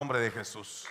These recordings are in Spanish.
nombre de Jesús.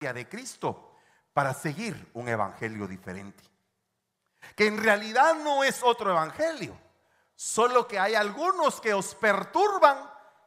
De Cristo para seguir un evangelio diferente. Que en realidad no es otro evangelio, solo que hay algunos que os perturban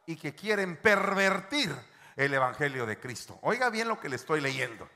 y que quieren pervertir el evangelio de Cristo. Oiga bien lo que le estoy leyendo.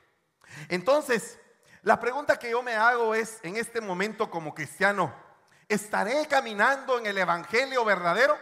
Entonces, la pregunta que yo me hago es, en este momento como cristiano, ¿estaré caminando en el evangelio verdadero?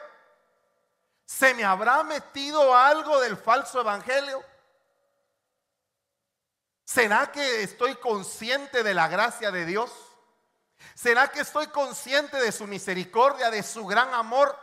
¿Se me habrá metido algo del falso evangelio? ¿Será que estoy consciente de la gracia de Dios? ¿Será que estoy consciente de su misericordia, de su gran amor?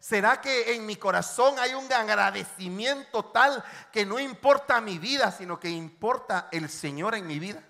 ¿Será que en mi corazón hay un agradecimiento tal que no importa mi vida, sino que importa el Señor en mi vida?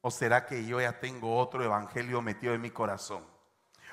¿O será que yo ya tengo otro evangelio metido en mi corazón?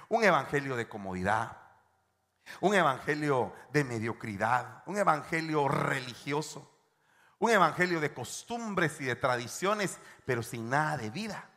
Un evangelio de comodidad, un evangelio de mediocridad, un evangelio religioso, un evangelio de costumbres y de tradiciones, pero sin nada de vida.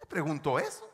Me pregunto eso,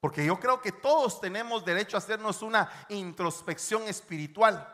porque yo creo que todos tenemos derecho a hacernos una introspección espiritual.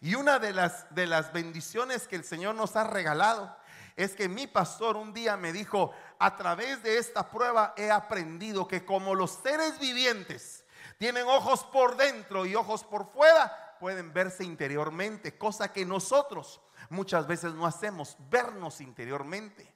Y una de las, de las bendiciones que el Señor nos ha regalado es que mi pastor un día me dijo, a través de esta prueba he aprendido que como los seres vivientes, tienen ojos por dentro y ojos por fuera, pueden verse interiormente, cosa que nosotros muchas veces no hacemos, vernos interiormente.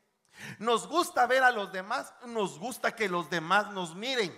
Nos gusta ver a los demás, nos gusta que los demás nos miren,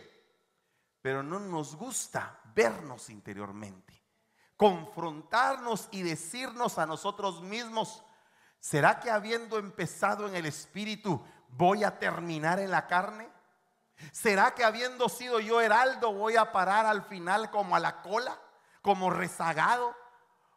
pero no nos gusta vernos interiormente, confrontarnos y decirnos a nosotros mismos, ¿será que habiendo empezado en el espíritu voy a terminar en la carne? ¿Será que habiendo sido yo heraldo voy a parar al final como a la cola, como rezagado?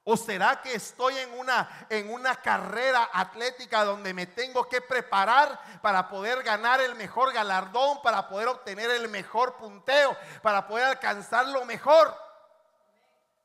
¿O será que estoy en una, en una carrera atlética donde me tengo que preparar para poder ganar el mejor galardón, para poder obtener el mejor punteo, para poder alcanzar lo mejor?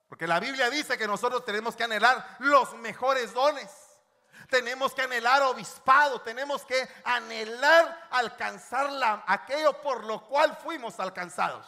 Porque la Biblia dice que nosotros tenemos que anhelar los mejores dones tenemos que anhelar obispado, tenemos que anhelar alcanzar aquello por lo cual fuimos alcanzados.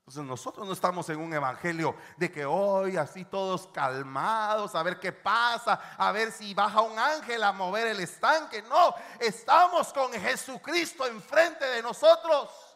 Entonces nosotros no estamos en un evangelio de que hoy así todos calmados, a ver qué pasa, a ver si baja un ángel a mover el estanque. No, estamos con Jesucristo enfrente de nosotros.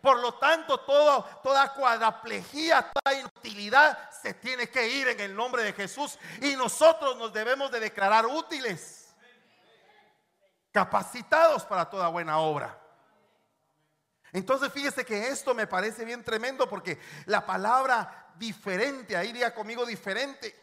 Por lo tanto, toda cuadraplejía, toda inutilidad se tiene que ir en el nombre de Jesús. Y nosotros nos debemos de declarar útiles, capacitados para toda buena obra. Entonces fíjese que esto me parece bien tremendo porque la palabra diferente, ahí diga conmigo diferente,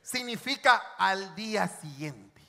significa al día siguiente.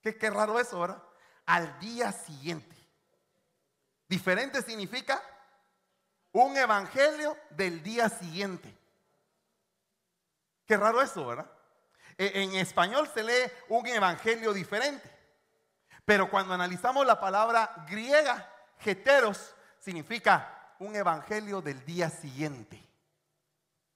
Qué, qué raro eso, ¿verdad? Al día siguiente. Diferente significa un evangelio del día siguiente. Qué raro eso, ¿verdad? E, en español se lee un evangelio diferente. Pero cuando analizamos la palabra griega, heteros, significa un evangelio del día siguiente.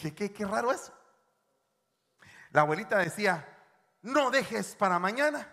¿Qué, qué, qué raro eso? La abuelita decía, no dejes para mañana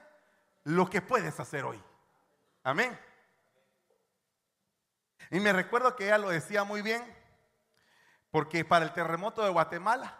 lo que puedes hacer hoy. Amén. Y me recuerdo que ella lo decía muy bien, porque para el terremoto de Guatemala,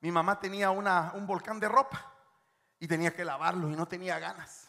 mi mamá tenía un volcán de ropa y tenía que lavarlo y no tenía ganas.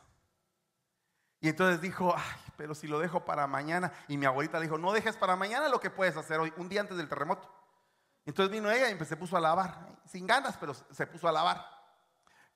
Y entonces dijo, ay, pero si lo dejo para mañana. Y mi abuelita le dijo, no dejes para mañana lo que puedes hacer hoy, un día antes del terremoto. Entonces vino ella y se puso a lavar, sin ganas, pero se puso a lavar.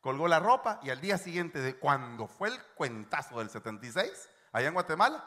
Colgó la ropa y al día siguiente, de cuando fue el cuentazo del 76, allá en Guatemala,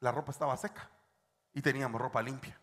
la ropa estaba seca y teníamos ropa limpia.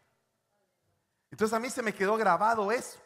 Entonces a mí se me quedó grabado eso.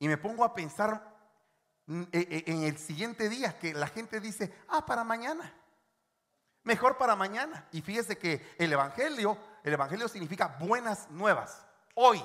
Y me pongo a pensar mm, e, e, en el siguiente día que la gente dice, ah, para mañana. Mejor para mañana. Y fíjese que el Evangelio, el Evangelio significa buenas nuevas. Hoy,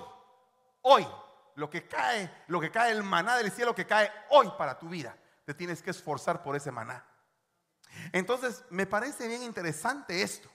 hoy, lo que cae, lo que cae, el maná del cielo que cae hoy para tu vida. Te tienes que esforzar por ese maná. Entonces, me parece bien interesante esto.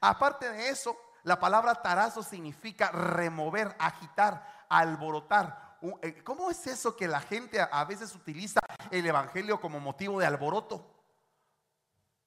Aparte de eso, la palabra tarazo significa remover, agitar, alborotar. Eh, ¿Cómo es eso que la gente a veces utiliza el Evangelio como motivo de alboroto?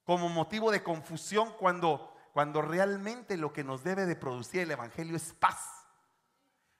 Como motivo de confusión cuando, cuando realmente lo que nos debe de producir el Evangelio es paz.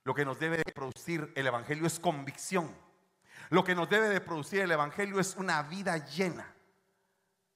Lo que nos debe de producir el Evangelio es convicción. Lo que nos debe de producir el Evangelio es una vida llena.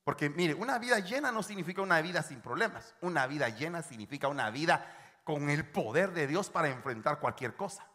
Porque mire, una vida llena no significa una vida sin problemas. Una vida llena significa una vida con el poder de Dios para enfrentar cualquier cosa.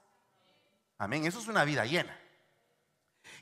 Amén. Eso es una vida llena.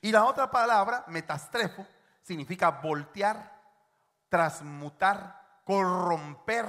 Y la otra palabra, metastrefo, significa voltear, transmutar, corromper,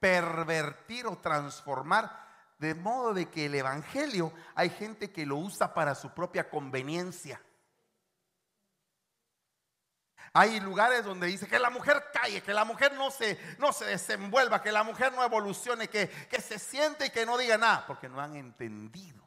pervertir o transformar. De modo de que el Evangelio hay gente que lo usa para su propia conveniencia. Hay lugares donde dice que la mujer calle, que la mujer no se, no se desenvuelva, que la mujer no evolucione, que, que se siente y que no diga nada, porque no han entendido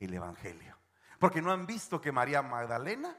el Evangelio. Porque no han visto que María Magdalena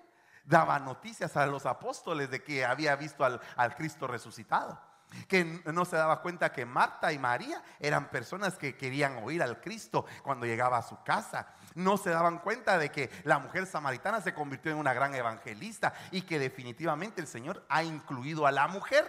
daba noticias a los apóstoles de que había visto al, al Cristo resucitado que no se daba cuenta que Marta y María eran personas que querían oír al Cristo cuando llegaba a su casa. No se daban cuenta de que la mujer samaritana se convirtió en una gran evangelista y que definitivamente el Señor ha incluido a la mujer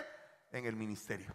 en el ministerio.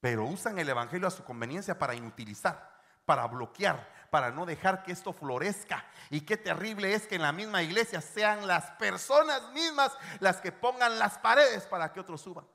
Pero usan el Evangelio a su conveniencia para inutilizar, para bloquear, para no dejar que esto florezca. Y qué terrible es que en la misma iglesia sean las personas mismas las que pongan las paredes para que otros suban.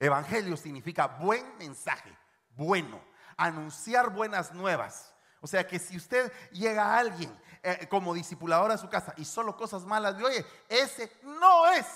Evangelio significa buen mensaje, bueno, anunciar buenas nuevas. O sea que si usted llega a alguien eh, como discipulador a su casa y solo cosas malas le oye, ese no es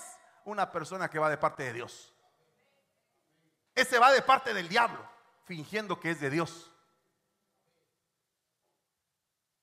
una persona que va de parte de Dios. Ese va de parte del diablo fingiendo que es de Dios.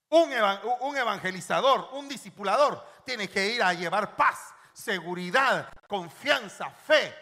Un, evangelizador, un discipulador, tiene que ir a llevar paz, seguridad, confianza, fe,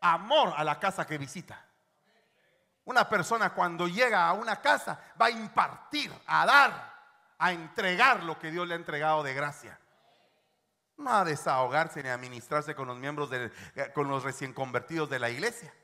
amor a la casa que visita. Una persona cuando llega a una casa va a impartir, a dar, a entregar lo que Dios le ha entregado de gracia. No a desahogarse ni a ministrarse con los miembros, de, con los recién convertidos de la iglesia.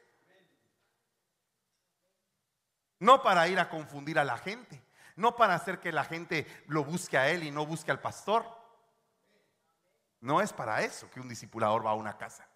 No para ir a confundir a la gente. No para hacer que la gente lo busque a él y no busque al pastor. No es para eso que un discipulador va a una casa.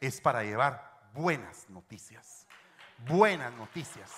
Es para llevar buenas noticias. Buenas noticias.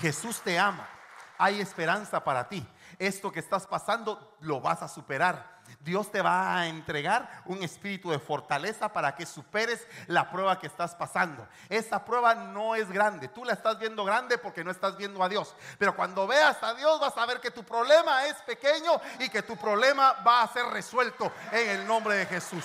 Jesús te ama. Hay esperanza para ti. Esto que estás pasando lo vas a superar Dios te va a entregar un espíritu de fortaleza para que superes la prueba que estás pasando. Esa prueba no es grande. Tú la estás viendo grande porque no estás viendo a Dios. Pero cuando veas a Dios vas a ver que tu problema es pequeño y que tu problema va a ser resuelto en el nombre de Jesús.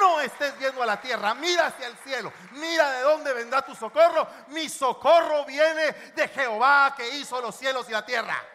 No estés viendo a la tierra. Mira hacia el cielo. Mira de dónde vendrá tu socorro. Mi socorro viene de Jehová que hizo los cielos y la tierra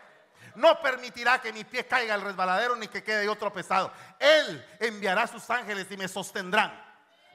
no permitirá que mi pie caiga al resbaladero ni que quede otro pesado. Él enviará sus ángeles y me sostendrán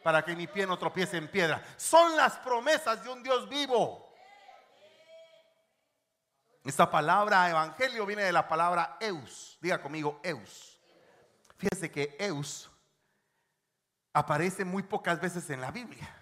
para que mi pie no tropiece en piedra. Son las promesas de un Dios vivo. Esta palabra evangelio viene de la palabra eus. Diga conmigo eus. Fíjese que eus aparece muy pocas veces en la Biblia.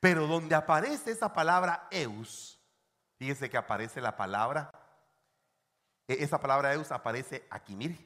Pero donde aparece esa palabra eus, fíjese que aparece la palabra esa palabra Eus aparece aquí, mire.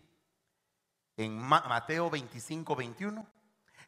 En Mateo 25, 21,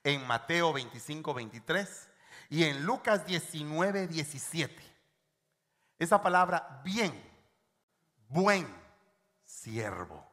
en Mateo 25, 23 y en Lucas 19, 17. Esa palabra bien, buen siervo.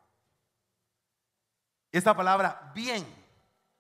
Esa palabra bien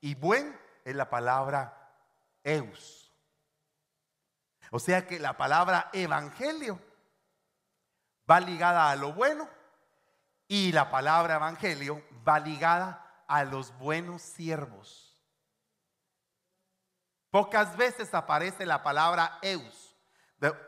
y buen es la palabra eus. O sea que la palabra evangelio va ligada a lo bueno y la palabra evangelio va ligada a los buenos siervos. Pocas veces aparece la palabra eus.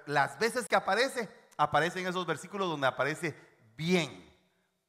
Las veces que aparece, aparece en esos versículos donde aparece bien,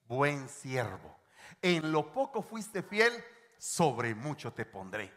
buen siervo. En lo poco fuiste fiel, sobre mucho te pondré.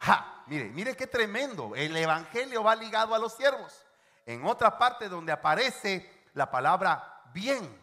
Ja, mire, mire qué tremendo. El evangelio va ligado a los siervos. En otra parte donde aparece la palabra bien,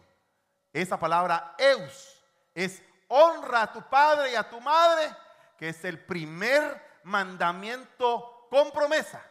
esa palabra eus es honra a tu padre y a tu madre, que es el primer mandamiento con promesa,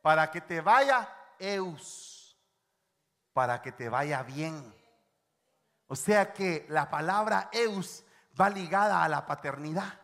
para que te vaya eus, para que te vaya bien. O sea que la palabra eus va ligada a la paternidad,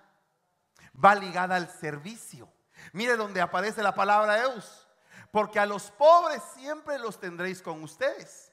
va ligada al servicio, Mire donde aparece la palabra Eus. Porque a los pobres siempre los tendréis con ustedes.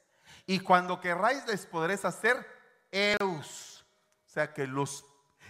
Y cuando querráis les podréis hacer Eus. O sea que los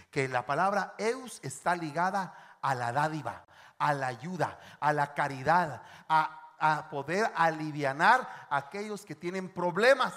que la palabra Eus está ligada a la dádiva, a la ayuda, a la caridad, a, poder alivianar a aquellos que tienen problemas.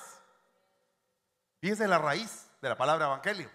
Fíjense la raíz de la palabra evangelio.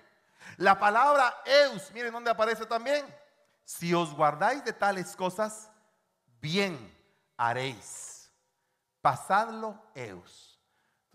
La palabra eus, miren dónde aparece también. Si os guardáis de tales cosas, bien haréis. Pasadlo eus.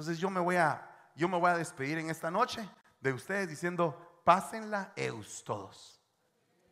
Entonces yo me voy a yo me voy a despedir en esta noche de ustedes diciendo, pásenla eus todos.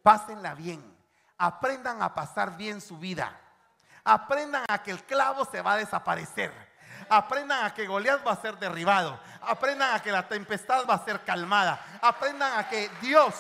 Pásenla bien. Aprendan a pasar bien su vida. Aprendan a que el clavo se va a desaparecer. Aprendan a que Goliat va a ser derribado. Aprendan a que la tempestad va a ser calmada. Aprendan a que Dios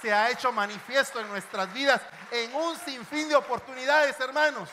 se ha hecho manifiesto en nuestras vidas en un sinfín de oportunidades, hermanos.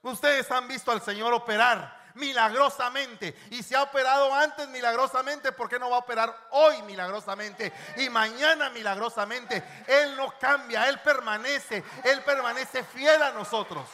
Ustedes han visto al Señor operar milagrosamente. Y se ha operado antes milagrosamente, ¿por qué no va a operar hoy milagrosamente? Y mañana milagrosamente. Él no cambia, Él permanece, Él permanece fiel a nosotros.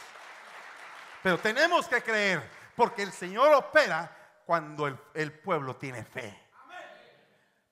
Pero tenemos que creer, porque el Señor opera cuando el, el pueblo tiene fe.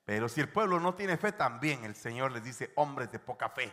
Pero si el pueblo no tiene fe, también el Señor les dice, hombres de poca fe.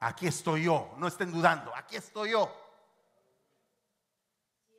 Aquí estoy yo, no estén dudando, aquí estoy yo.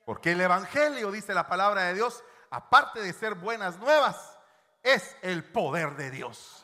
Porque el Evangelio, dice la palabra de Dios, aparte de ser buenas nuevas, es el poder de Dios.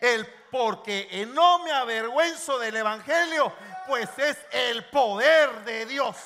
El porque no me avergüenzo del Evangelio, pues es el poder de Dios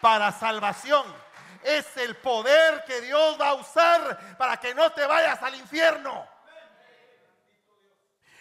para salvación. Es el poder que Dios va a usar para que no te vayas al infierno.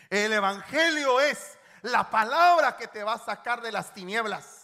El Evangelio es la palabra que te va a sacar de las tinieblas.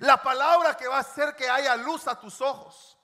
La palabra que va a hacer que haya luz a tus ojos.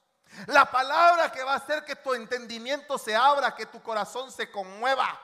La palabra que va a hacer que tu entendimiento se abra, que tu corazón se conmueva.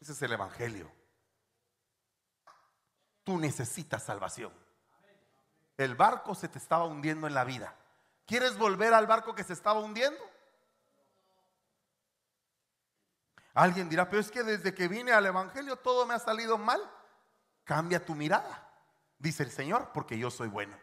Ese es el Evangelio. Tú necesitas salvación. El barco se te estaba hundiendo en la vida. ¿Quieres volver al barco que se estaba hundiendo? Alguien dirá, pero es que desde que vine al Evangelio todo me ha salido mal. Cambia tu mirada dice el Señor, porque yo soy bueno.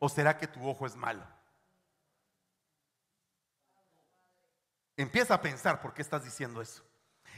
¿O será que tu ojo es malo? Empieza a pensar por qué estás diciendo eso.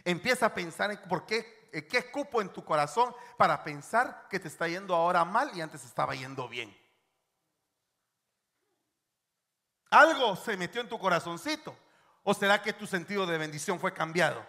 Empieza a pensar en por qué, qué cupo en tu corazón para pensar que te está yendo ahora mal y antes estaba yendo bien. Algo se metió en tu corazoncito. ¿O será que tu sentido de bendición fue cambiado?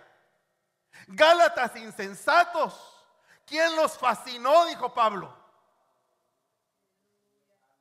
Gálatas insensatos. ¿Quién los fascinó? Dijo Pablo.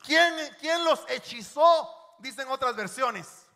¿Quién, los hechizó? Dicen otras versiones.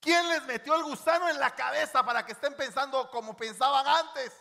¿Quién les metió el gusano en la cabeza para que estén pensando como pensaban antes?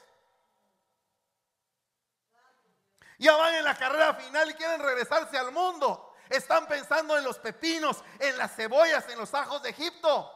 Ya van en la carrera final y quieren regresarse al mundo. Están pensando en los pepinos, en las cebollas, en los ajos de Egipto.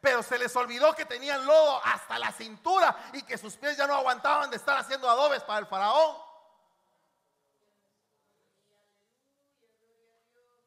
Pero se les olvidó que tenían lodo hasta la cintura y que sus pies ya no aguantaban de estar haciendo adobes para el faraón.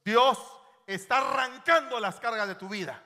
Dios está arrancando las cargas de tu vida.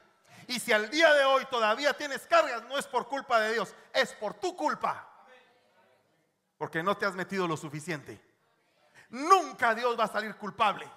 Y si al día de hoy todavía tienes cargas, no es por culpa de Dios, es por tu culpa. Porque no te has metido lo suficiente. Nunca Dios va a salir culpable.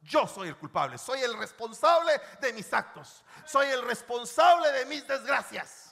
Yo soy el culpable, soy el responsable de mis actos, soy el responsable de mis desgracias.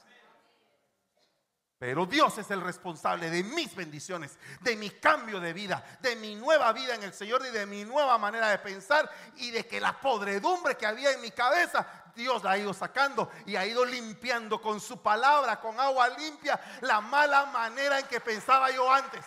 Pero Dios es el responsable de mis bendiciones, de mi cambio de vida, de mi nueva vida en el Señor y de mi nueva manera de pensar y de que la podredumbre que había en mi cabeza, Dios la ha ido sacando y ha ido limpiando con su palabra, con agua limpia, la mala manera en que pensaba yo antes.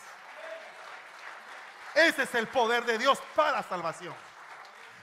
Ese es el poder de Dios para salvación.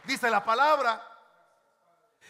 Dice la palabra.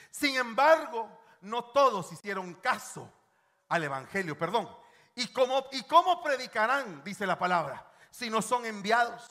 Sin embargo, no todos hicieron caso al Evangelio, perdón ¿Y cómo, ¿Y cómo predicarán? Dice la palabra. Si no son enviados,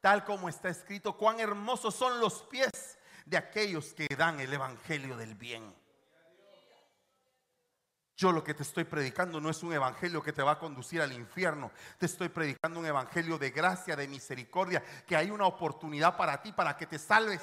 tal como está escrito, cuán hermosos son los pies de aquellos que dan el Evangelio del bien. Yo lo que te estoy predicando no es un evangelio que te va a conducir al infierno. Te estoy predicando un evangelio de gracia, de misericordia, que hay una oportunidad para ti, para que te salves,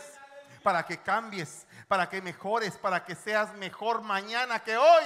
para que cambies, para que mejores, para que seas mejor mañana que hoy.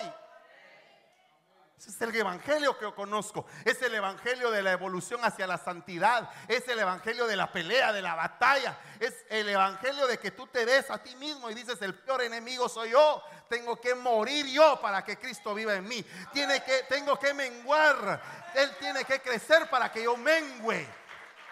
Ese es el evangelio que yo conozco. Es el evangelio de la evolución hacia la santidad. Es el evangelio de la pelea, de la batalla. Es el evangelio de que tú te ves a ti mismo y dices, el peor enemigo soy yo. Tengo que morir yo para que Cristo viva en mí. Tiene que, tengo que menguar. Él tiene que crecer para que yo mengüe.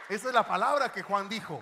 Esa es la palabra que Juan dijo.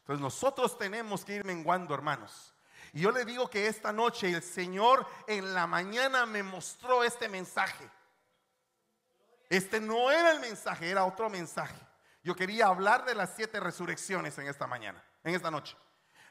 Entonces nosotros tenemos que ir menguando, hermanos. Y yo le digo que esta noche el Señor en la mañana me mostró este mensaje. Este no era el mensaje, era otro mensaje. Yo quería hablar de las siete resurrecciones en esta mañana, en esta noche.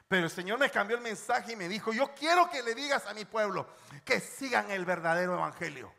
Pero el Señor me cambió el mensaje y me dijo, yo quiero que le digas a mi pueblo que sigan el verdadero evangelio.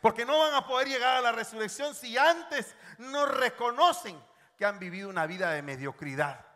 Porque no van a poder llegar a la resurrección si antes no reconocen que han vivido una vida de mediocridad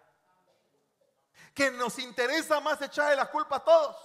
que nos interesa más echarle la culpa a todos.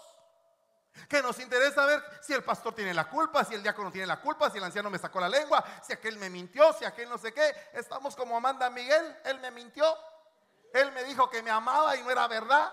Que nos interesa ver si el pastor tiene la culpa, si el diácono tiene la culpa, si el anciano me sacó la lengua, si aquel me mintió, si aquel no sé qué. Estamos como Amanda Miguel, él me mintió. Él me dijo que me amaba y no era verdad.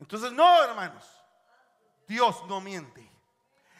Entonces, no, hermanos, Dios no miente.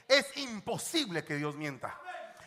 Es imposible que Dios mienta.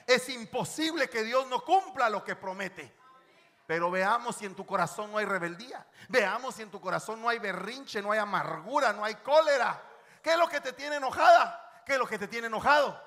Es imposible que Dios no cumpla lo que promete. Pero veamos si en tu corazón no hay rebeldía. Veamos si en tu corazón no hay berrinche, no hay amargura, no hay cólera. ¿Qué es lo que te tiene enojada? ¿Qué es lo que te tiene enojado?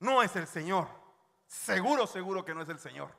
No es el Señor. Seguro, seguro que no es el Señor.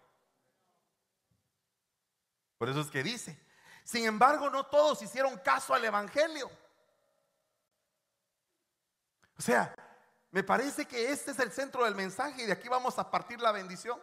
Por eso es que dice, sin embargo, no todos hicieron caso al Evangelio. O sea, me parece que este es el centro del mensaje y de aquí vamos a partir la bendición.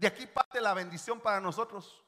De aquí parte la bendición para nosotros,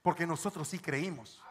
porque nosotros sí creímos.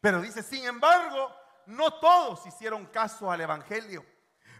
Pero dice, sin embargo, no todos hicieron caso al Evangelio,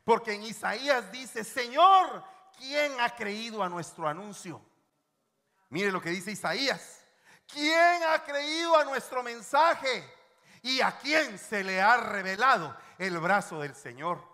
porque en Isaías dice, Señor, ¿quién ha creído a nuestro anuncio? Mire lo que dice Isaías, ¿quién ha creído a nuestro mensaje? ¿Y a quién se le ha revelado el brazo del Señor?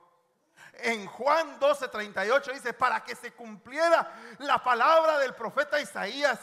En Juan 12:38 dice, para que se cumpliera la palabra del profeta Isaías,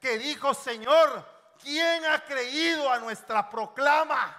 que dijo, Señor, ¿quién ha creído a nuestra proclama?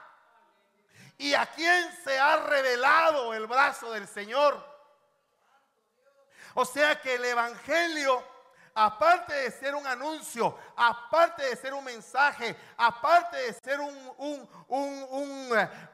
¿Y a quién se ha revelado el brazo del Señor? O sea que el Evangelio, aparte de ser un anuncio, aparte de ser un mensaje, aparte de ser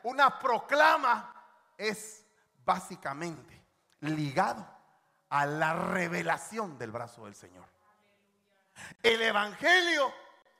una proclama, es básicamente ligado a la revelación del brazo del Señor. El Evangelio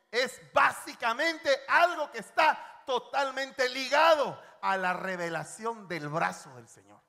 es básicamente algo que está totalmente ligado a la revelación del brazo del Señor.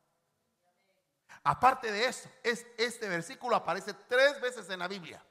Aparte de eso, es, este versículo aparece tres veces en la Biblia.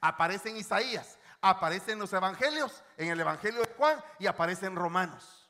Aparece en Isaías, aparece en los Evangelios, en el Evangelio de Juan y aparece en Romanos.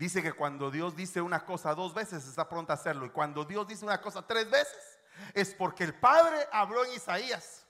Dice que cuando Dios dice una cosa dos veces está pronto a hacerlo. Y cuando Dios dice una cosa tres veces es porque el Padre habló en Isaías.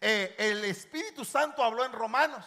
Eh, el Espíritu Santo habló en Romanos.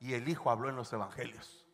Y el Hijo habló en los Evangelios.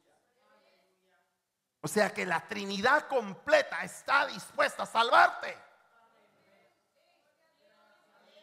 O sea que la Trinidad completa está dispuesta a salvarte.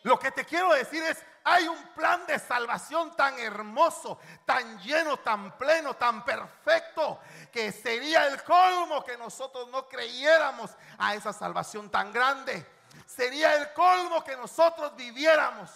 Lo que te quiero decir es, hay un plan de salvación tan hermoso, tan lleno, tan pleno, tan perfecto, que sería el colmo que nosotros no creyéramos a esa salvación tan grande. Sería el colmo que nosotros viviéramos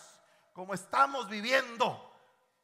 como estamos viviendo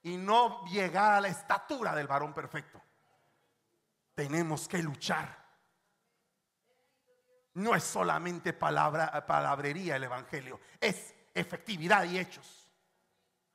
y no llegar a la estatura del varón perfecto. Tenemos que luchar. No es solamente palabra, palabrería el Evangelio, es efectividad y hechos.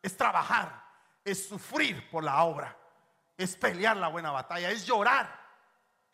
Es trabajar, es sufrir por la obra, es pelear la buena batalla, es llorar,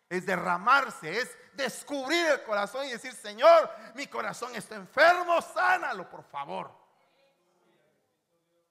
es derramarse, es descubrir el corazón y decir, Señor, mi corazón está enfermo, sánalo, por favor.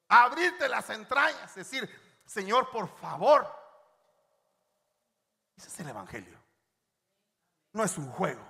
Abrirte las entrañas, decir, Señor, por favor. Ese es el Evangelio. No es un juego.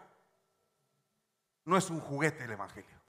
No es un juguete el Evangelio.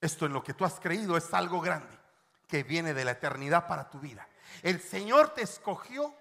Esto en lo que tú has creído es algo grande que viene de la eternidad para tu vida. El Señor te escogió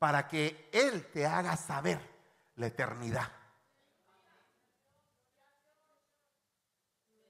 para que Él te haga saber la eternidad.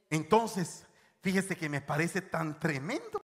Entonces, fíjese que me parece tan tremendo,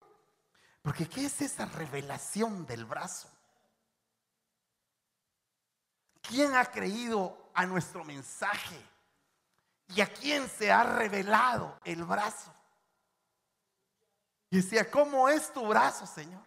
porque ¿qué es esa revelación del brazo? ¿quién ha creído a nuestro mensaje? ¿Y a quién se ha revelado el brazo? Y decía, ¿cómo es tu brazo, Señor?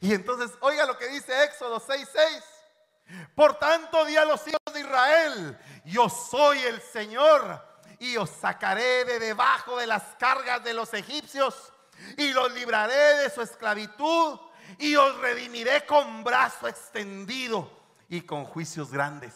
Y entonces, oiga lo que dice Éxodo 6:6. Por tanto, di a los hijos de Israel, yo soy el Señor y os sacaré de debajo de las cargas de los egipcios y los libraré de su esclavitud y os redimiré con brazo extendido y con juicios grandes.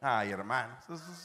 Ay, hermano,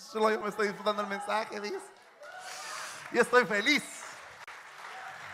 solo yo me estoy disfrutando el mensaje, dice. Y estoy feliz.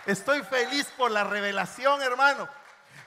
Estoy feliz por la revelación, hermano.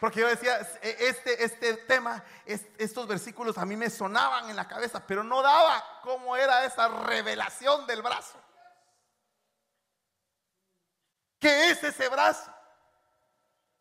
Porque yo decía, e, este, este tema, estos versículos a mí me sonaban en la cabeza, pero no daba cómo era esa revelación del brazo. ¿Qué es ese brazo?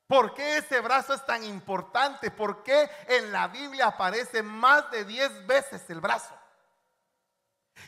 ¿Por qué ese brazo es tan importante? ¿Por qué en la Biblia aparece más de 10 veces el brazo?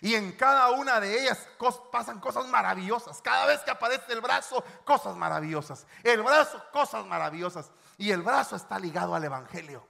Y en cada una de ellas pasan cosas maravillosas. Cada vez que aparece el brazo, cosas maravillosas. El brazo, cosas maravillosas. Y el brazo está ligado al Evangelio.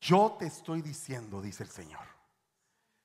Yo te estoy diciendo, dice el Señor,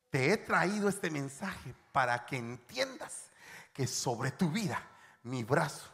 te he traído este mensaje para que entiendas que sobre tu vida, mi brazo,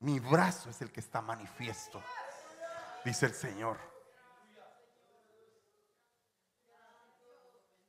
mi brazo es el que está manifiesto, dice el Señor.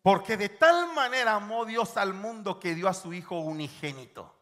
Porque de tal manera amó Dios al mundo que dio a su Hijo unigénito.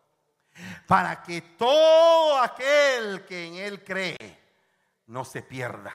Para que todo aquel que en Él cree no se pierda,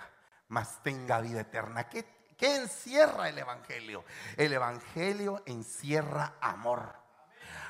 mas tenga vida eterna. ¿Qué, qué encierra el Evangelio? El Evangelio encierra amor.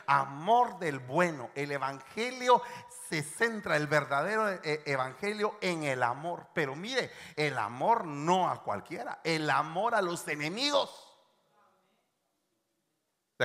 Amor del bueno. El Evangelio se centra, el verdadero eh, Evangelio, en el amor. Pero mire, el amor no a cualquiera, el amor a los enemigos.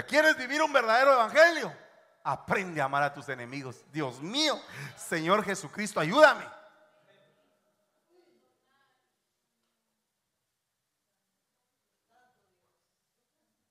¿Quieres vivir un verdadero evangelio? Aprende a amar a tus enemigos. Dios mío, Señor Jesucristo, ayúdame.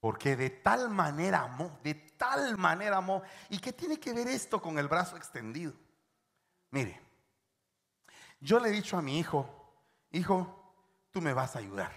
Porque de tal manera amó, de tal manera amó. ¿Y qué tiene que ver esto con el brazo extendido? Mire, yo le he dicho a mi hijo, hijo, tú me vas a ayudar.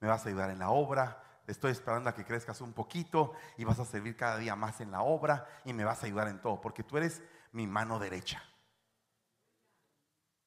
Me vas a ayudar en la obra, estoy esperando a que crezcas un poquito y vas a servir cada día más en la obra y me vas a ayudar en todo, porque tú eres mi mano derecha.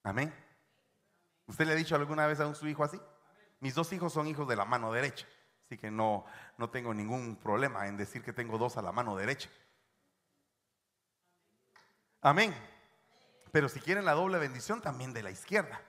Amén. ¿Usted le ha dicho alguna vez a un su hijo así? Mis dos hijos son hijos de la mano derecha, así que no, no tengo ningún problema en decir que tengo dos a la mano derecha. Amén. Pero si quieren la doble bendición, también de la izquierda,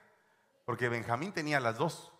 porque Benjamín tenía las dos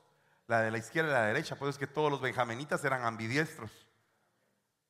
la de la izquierda y la derecha, pues es que todos los benjaminitas eran ambidiestros.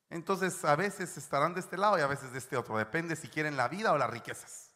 Entonces a veces estarán de este lado y a veces de este otro, depende si quieren la vida o las riquezas.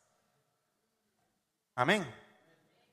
Amén.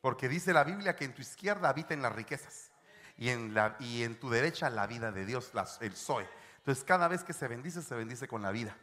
Porque dice la Biblia que en tu izquierda habiten las riquezas y en, la, y en tu derecha la vida de Dios, el Zoe. Entonces cada vez que se bendice, se bendice con la vida.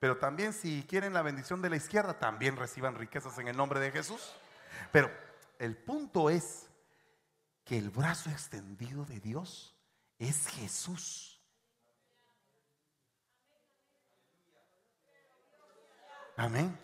Pero también si quieren la bendición de la izquierda, también reciban riquezas en el nombre de Jesús. Pero el punto es que el brazo extendido de Dios es Jesús. Amén.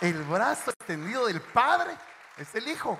El brazo extendido del Padre es el Hijo.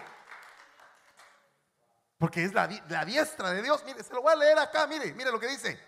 Porque es la, diestra de Dios. Mire, se lo voy a leer acá. Mire, mire lo que dice.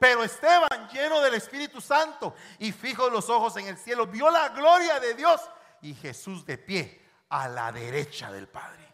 Pero Esteban, lleno del Espíritu Santo y fijo los ojos en el cielo, vio la gloria de Dios y Jesús de pie a la derecha del Padre.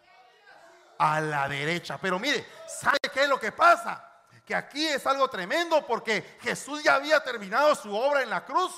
A la derecha. Pero mire, ¿sabe qué es lo que pasa? Que aquí es algo tremendo porque Jesús ya había terminado su obra en la cruz.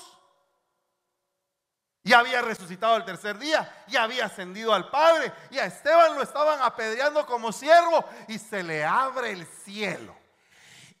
Ya había resucitado el tercer día, ya había ascendido al Padre y a Esteban lo estaban apedreando como siervo y se le abre el cielo.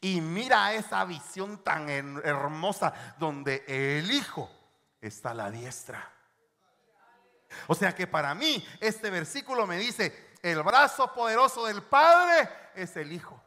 Y mira esa visión tan hermosa donde el Hijo está a la diestra o sea que para mí este versículo me dice, el brazo poderoso del Padre es el Hijo.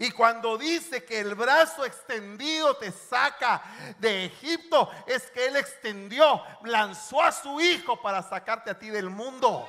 Y cuando dice que el brazo extendido te saca de Egipto, es que Él extendió, lanzó a su Hijo para sacarte a ti del mundo.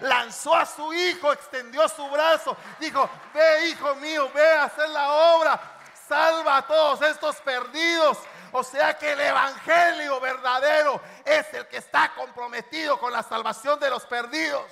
Lanzó a su Hijo, extendió su brazo, dijo, ve hijo mío, ve a hacer la obra, salva a todos estos perdidos. O sea que el Evangelio verdadero es el que está comprometido con la salvación de los perdidos.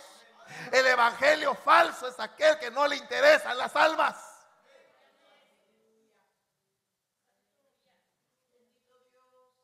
El Evangelio falso es aquel que no le interesan las almas.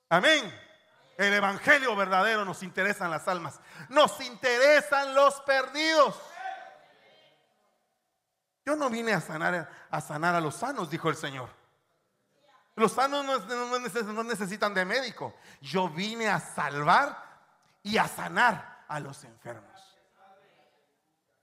Amén. El Evangelio verdadero nos interesan las almas. Nos interesan los perdidos. Yo no vine a sanar a, sanar a los sanos, dijo el Señor. Los sanos no, necesitan de médico. Yo vine a salvar y a sanar a los enfermos.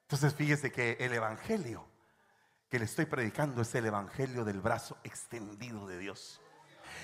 Entonces fíjese que el Evangelio que le estoy predicando es el Evangelio del brazo extendido de Dios.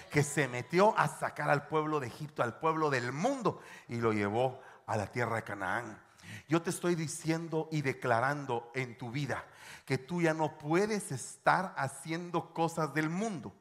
Que se metió a sacar al pueblo de Egipto, al pueblo del mundo, y lo llevó a la tierra de Canaán. Yo te estoy diciendo y declarando en tu vida que tú ya no puedes estar haciendo cosas del mundo.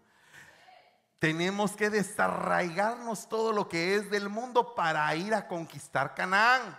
Tenemos que desarraigarnos todo lo que es del mundo para ir a conquistar Canaán.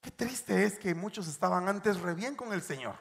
Qué triste es que muchos estaban antes re bien con el Señor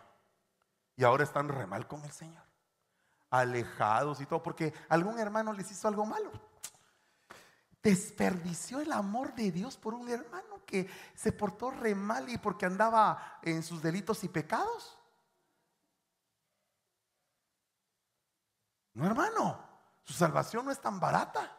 y ahora están re mal con el Señor. Alejados y todo, porque algún hermano les hizo algo malo. Desperdició el amor de Dios por un hermano que se portó re mal y porque andaba en sus delitos y pecados. No, hermano, su salvación no es tan barata.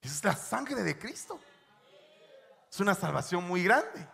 Es la sangre de Cristo. Es una salvación muy grande.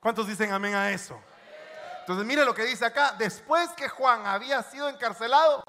¿Cuántos dicen amén a eso? Entonces mire lo que dice acá. Después que Juan había sido encarcelado,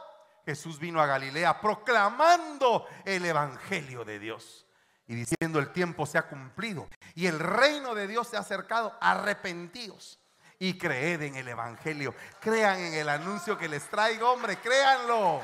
Jesús vino a Galilea proclamando el Evangelio de Dios y diciendo el tiempo se ha cumplido y el reino de Dios se ha acercado. Arrepentidos y creed en el Evangelio. Crean en el anuncio que les traigo, hombre, créanlo.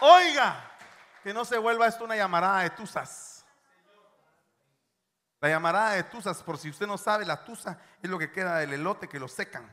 Oiga, que no se vuelva esto una llamarada de tuzas. La llamarada de tuzas, por si usted no sabe, la tuza es lo que queda del elote que lo secan.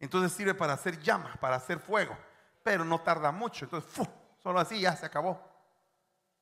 Entonces sirve para hacer llama, para hacer fuego, pero no tarda mucho. Entonces, solo así ya se acabó.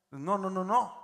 No, no, no, no.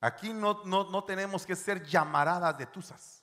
Aquí no, no, tenemos que ser llamaradas de tusas,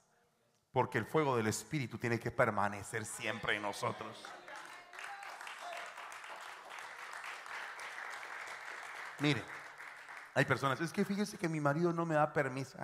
porque el fuego del Espíritu tiene que permanecer siempre en nosotros. Mire, hay personas, es que fíjese que mi marido no me da permiso.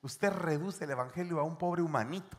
usted reduce el Evangelio a un pobre humanito.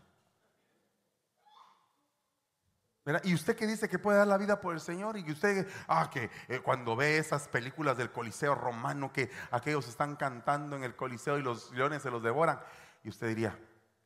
Y usted que dice que puede dar la vida por el Señor y que usted, ah, que eh, cuando ve esas películas del Coliseo romano que aquellos están cantando en el Coliseo y los leones se los devoran, y usted diría,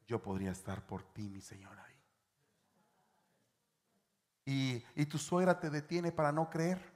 yo podría estar por ti, mi Señor, ahí. Y, y tu suegra te detiene para no creer.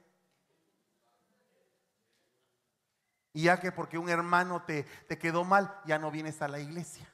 Y ya que porque un hermano te, te quedó mal, ya no vienes a la iglesia.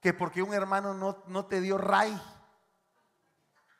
Que porque un hermano no, no te dio ray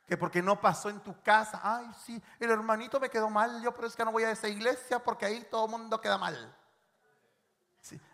que porque no pasó en tu casa. Ay, sí, el hermanito me quedó mal, yo pero es que no voy a esa iglesia porque ahí todo el mundo queda mal.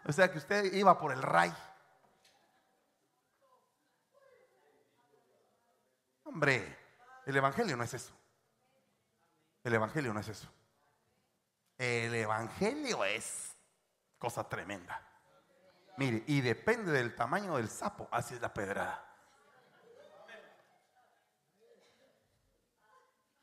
o sea que usted iba por el ray. Hombre, el Evangelio no es eso. El Evangelio no es eso. El Evangelio es cosa tremenda. Mire, y depende del tamaño del sapo, así es la pedrada.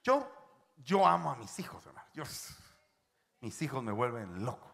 Yo, yo amo a mis hijos, hermano. mis hijos me vuelven loco.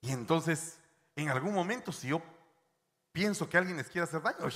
Y entonces, en algún momento, si yo pienso que alguien les quiere hacer daño,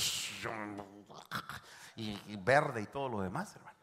y, verde y todo lo demás, hermano.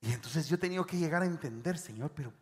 Y entonces yo he tenido que llegar a entender, Señor, pero,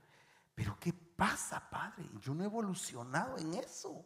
pero ¿qué pasa, Padre? Yo no he evolucionado en eso.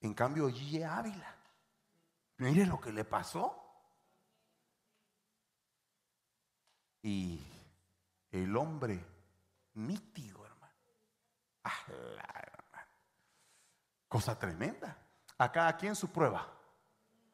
En cambio, Gigi Ávila, mire lo que le pasó. Y el hombre nítido, hermano. Ah, Cosa tremenda. A cada quien su prueba.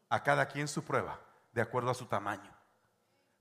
A cada quien su prueba, de acuerdo a su tamaño.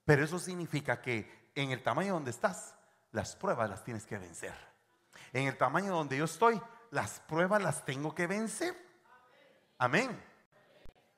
Pero eso significa que en el tamaño donde estás, las pruebas las tienes que vencer. En el tamaño donde yo estoy, las pruebas las tengo que vencer. Amén.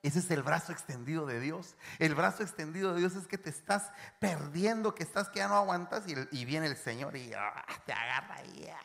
Ese es el brazo extendido de Dios. El brazo extendido de Dios es que te estás perdiendo, que estás que ya no aguantas y, viene el Señor y ah, te agarra y ah,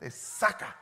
te saca.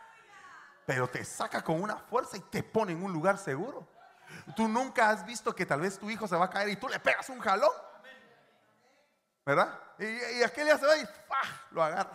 Pero te saca con una fuerza y te pone en un lugar seguro. Tú nunca has visto que tal vez tu hijo se va a caer y tú le pegas un jalón. ¿Verdad? Y, aquel día se va y lo agarras.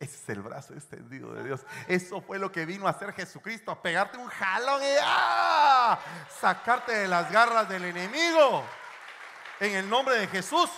Ese es el brazo extendido de Dios. Eso fue lo que vino a hacer Jesucristo, a pegarte un jalón y ¡ah! sacarte de las garras del enemigo. En el nombre de Jesús.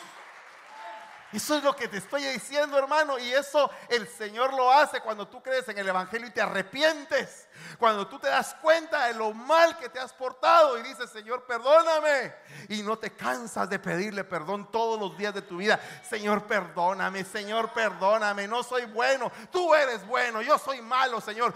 Eso es lo que te estoy diciendo, hermano. Y eso el Señor lo hace cuando tú crees en el Evangelio y te arrepientes. Cuando tú te das cuenta de lo mal que te has portado y dices, Señor, perdóname. Y no te cansas de pedirle perdón todos los días de tu vida. Señor, perdóname, Señor, perdóname. No soy bueno. Tú eres bueno. Yo soy malo, Señor.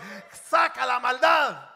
Saca la maldad.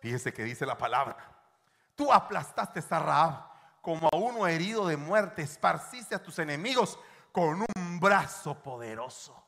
Fíjese que dice la palabra. Tú aplastaste esa Rahab como a uno herido de muerte, esparciste a tus enemigos con un brazo poderoso.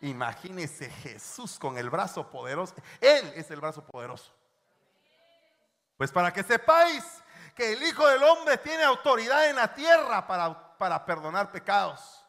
imagínese Jesús con el brazo poderoso. Él es el brazo poderoso. Pues para que sepáis que el Hijo del Hombre tiene autoridad en la tierra para, para perdonar pecados.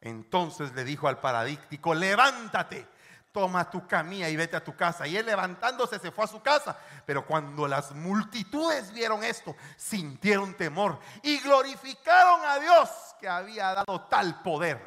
Entonces le dijo al paradíctico, levántate toma tu camilla y vete a tu casa. Y él levantándose se fue a su casa. Pero cuando las multitudes vieron esto, sintieron temor y glorificaron a Dios que había dado tal poder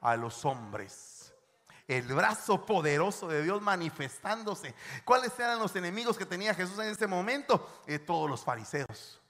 a los hombres. El brazo poderoso de Dios manifestándose. ¿Cuáles eran los enemigos que tenía Jesús en ese momento? Eh, todos los fariseos.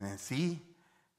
En eh,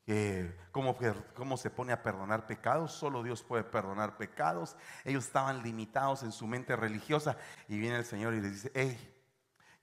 sí, ¿Cómo, se pone a perdonar pecados? Solo Dios puede perdonar pecados. Ellos estaban limitados en su mente religiosa y viene el Señor y les dice, hey,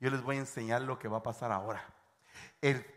yo les voy a enseñar lo que va a pasar ahora.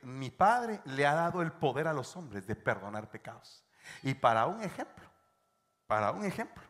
mi Padre le ha dado el poder a los hombres de perdonar pecados. Y para un ejemplo, para un ejemplo,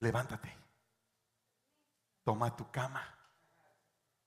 levántate, toma tu cama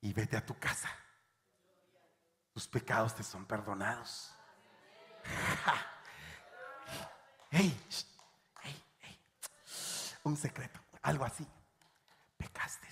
y vete a tu casa tus pecados te son perdonados. Un secreto, algo así. Pecaste.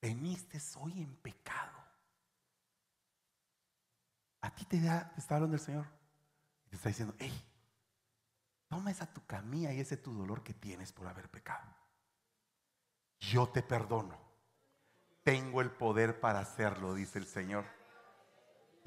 Veniste hoy en pecado. A ti te, da, te está hablando el Señor. Te está diciendo, hey, toma esa tu camilla y ese tu dolor que tienes por haber pecado. Yo te perdono. Tengo el poder para hacerlo, dice el Señor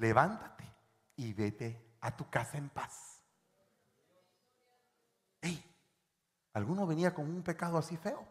levántate y vete a tu casa en paz. Hey, ¿alguno venía con un pecado así feo?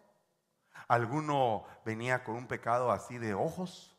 ¿Alguno venía con un pecado así de ojos?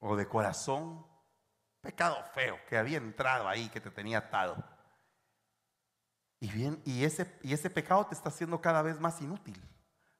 ¿O de corazón? Pecado feo que había entrado ahí, que te tenía atado. Y bien, y ese, y ese pecado te está haciendo cada vez más inútil,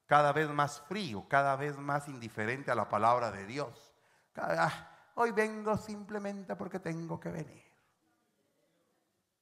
cada vez más frío, cada vez más indiferente a la palabra de Dios. Cada, ah, Hoy vengo simplemente porque tengo que venir.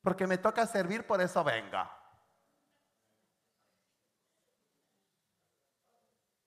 Porque me toca servir, por eso venga.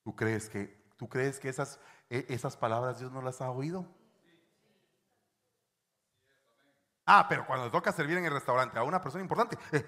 ¿Tú crees que, tú crees que esas, e, esas palabras Dios no las ha oído? Ah, pero cuando toca servir en el restaurante a una persona importante, eh,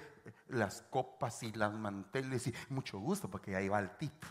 las copas y las manteles y mucho gusto, porque ahí va el tip.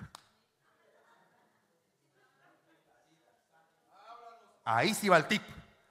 Ahí sí va el tip.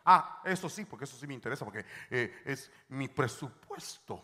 Ah, eso sí, porque eso sí me interesa, porque eh, es mi presupuesto.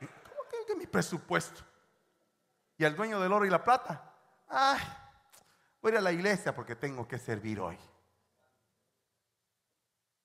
¿Cómo que, mi presupuesto? Y al dueño del oro y la plata, ah, voy a ir a la iglesia porque tengo que servir hoy.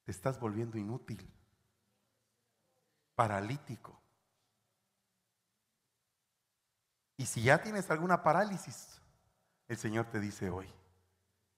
Te estás volviendo inútil, paralítico. Y si ya tienes alguna parálisis, el Señor te dice hoy,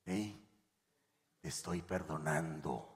hey, te estoy perdonando.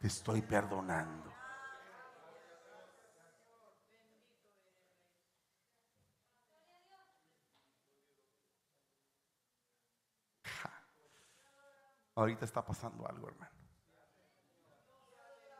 Te estoy perdonando. Ahorita está pasando algo, hermano.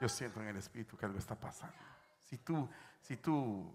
Yo siento en el espíritu que algo está pasando. Si tú, si tú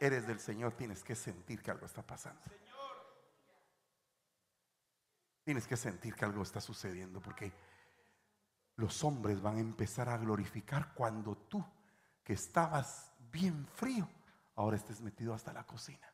eres del Señor, tienes que sentir que algo está pasando. Tienes que sentir que algo está sucediendo porque los hombres van a empezar a glorificar cuando tú, que estabas bien frío, ahora estés metido hasta la cocina.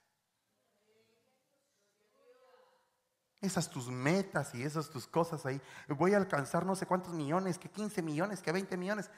esas tus metas y esas tus cosas ahí. Voy a alcanzar no sé cuántos millones, que 15 millones, que 20 millones.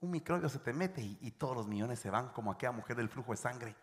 Un microbio se te mete y, todos los millones se van, como aquella mujer del flujo de sangre.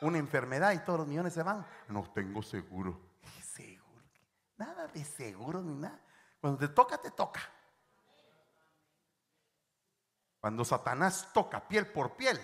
Una enfermedad y todos los millones se van. No tengo seguro. Nada de seguro ni nada. Cuando te toca, te toca. Cuando Satanás toca piel por piel,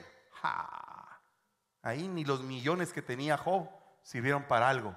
ahí ni los millones que tenía Job sirvieron para algo.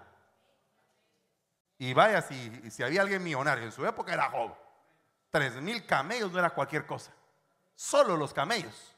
Y vaya, si, si había alguien millonario en su época era Job. Tres mil camellos no era cualquier cosa. Solo los camellos.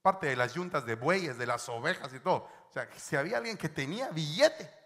Parte de las yuntas de bueyes, de las ovejas y todo. O sea, si había alguien que tenía billete,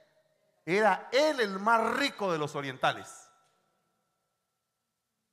era él el más rico de los orientales.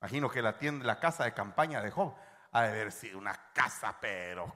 Imagino que la tienda, la casa de campaña de Job ha de haber sido una casa, pero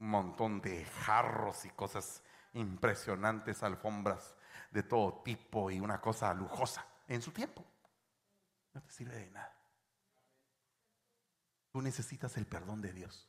un montón de jarros y cosas impresionantes, alfombras de todo tipo y una cosa lujosa en su tiempo. No te sirve de nada. Tú necesitas el perdón de Dios.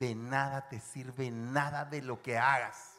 De nada te sirve nada de lo que hagas.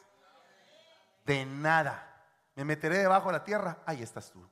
De nada. Me meteré debajo de la tierra, ahí estás tú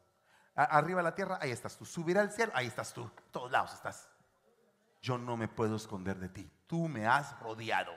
arriba de la tierra, ahí estás tú. Subir al cielo, ahí estás tú. Todos lados estás. Yo no me puedo esconder de ti. Tú me has rodeado.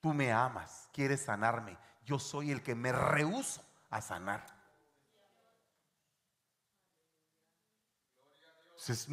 Tú me amas, quieres sanarme. Yo soy el que me rehuso a sanar.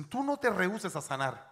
tú no te rehuses a sanar.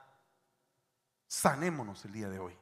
Sanémonos el día de hoy.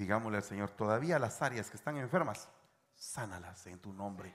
Digámosle al Señor, todavía las áreas que están enfermas, sánalas en tu nombre.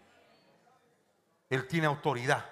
Él tiene autoridad.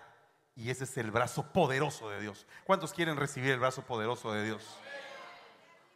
Y ese es el brazo poderoso de Dios. ¿Cuántos quieren recibir el brazo poderoso de Dios?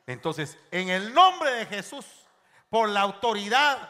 Entonces, en el nombre de Jesús, por la autoridad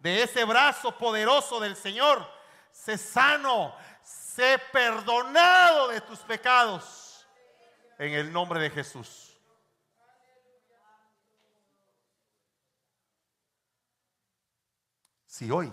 de ese brazo poderoso del Señor, sé sano, sé perdonado de tus pecados. En el nombre de Jesús. Si hoy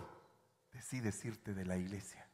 decides irte de la iglesia,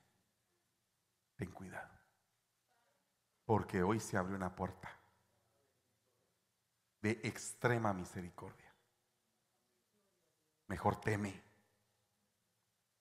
ten cuidado. Porque hoy se abre una puerta de extrema misericordia. Mejor teme.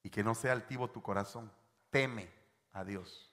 Y que no sea altivo tu corazón. Teme a Dios.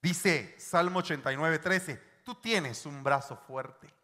Dice Salmo 89, 13, tú tienes un brazo fuerte.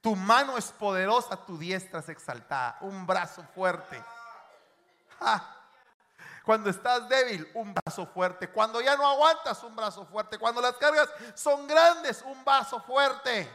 Tu mano es poderosa, tu diestra es exaltada. Un brazo fuerte. Cuando estás débil, un brazo fuerte. Cuando ya no aguantas, un brazo fuerte. Cuando las cargas son grandes, un brazo fuerte.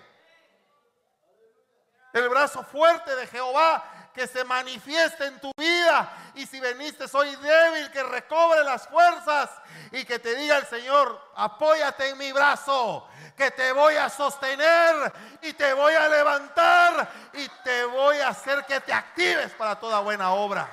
El brazo fuerte de Jehová que se manifieste en tu vida. Y si veniste soy débil, que recobre las fuerzas y que te diga el Señor, apóyate en mi brazo, que te voy a sostener y te voy a levantar y te voy a hacer que te actives para toda buena obra.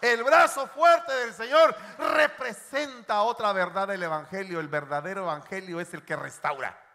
El brazo fuerte del Señor representa otra verdad del Evangelio. El verdadero Evangelio es el que restaura.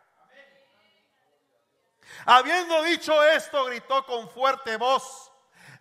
Habiendo dicho esto, gritó con fuerte voz,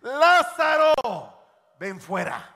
Lázaro, ven fuera.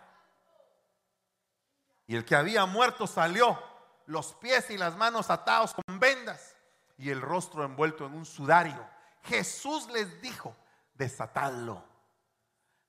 Y el que había muerto salió, los pies y las manos atados con vendas y el rostro envuelto en un sudario. Jesús les dijo, desatadlo,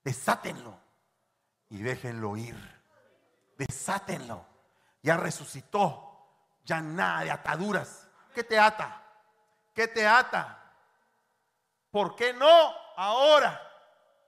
desátenlo y déjenlo ir. Desátenlo. Ya resucitó. Ya nada de ataduras. ¿Qué te ata? ¿Qué te ata? ¿Por qué no ahora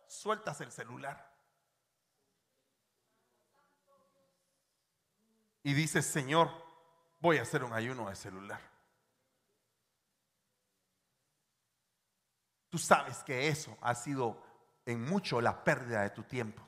sueltas el celular? Y dices, Señor, voy a hacer un ayuno de celular. Tú sabes que eso ha sido en mucho la pérdida de tu tiempo.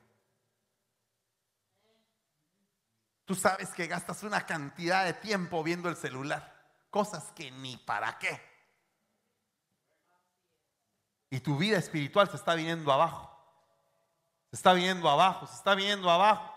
Tú sabes que gastas una cantidad de tiempo viendo el celular, cosas que ni para qué. Y tu vida espiritual se está viniendo abajo. Se está viniendo abajo, se está viniendo abajo.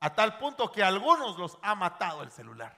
A tal punto que a algunos los ha matado el celular.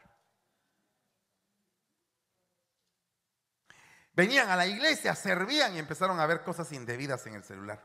Venían a la iglesia, servían y empezaron a ver cosas indebidas en el celular.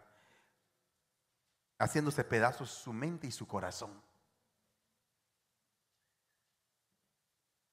Haciéndose pedazos su mente y su corazón.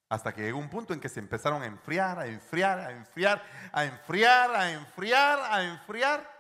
Hasta que llegó un punto en que se empezaron a enfriar, a enfriar, a enfriar, a enfriar, a enfriar, a enfriar.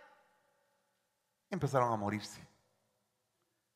empezaron a morirse.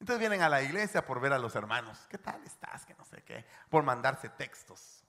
Entonces vienen a la iglesia por ver a los hermanos. ¿Qué tal estás? Que no sé qué. Por mandarse textos.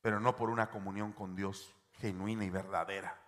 Pero no por una comunión con Dios genuina y verdadera.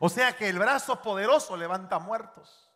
O sea que el brazo poderoso levanta muertos.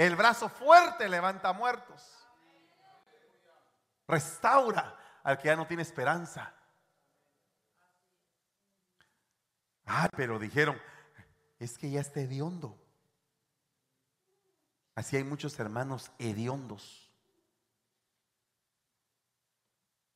El brazo fuerte levanta muertos. Restaura al que ya no tiene esperanza. Ah, pero dijeron, es que ya está hediondo. Así hay muchos hermanos hediondos.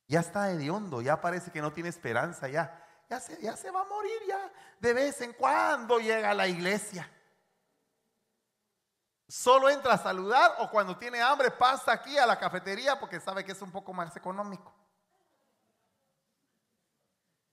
Ya está hediondo, ya parece que no tiene esperanza, ya, ya, se, ya se va a morir, ya de vez en cuando llega a la iglesia. Solo entra a saludar o cuando tiene hambre pasa aquí a la cafetería porque sabe que es un poco más económico.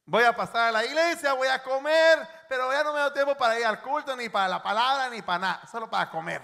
Voy a pasar a la iglesia, voy a comer, pero ya no me da tiempo para ir al culto, ni para la palabra, ni para nada, solo para comer.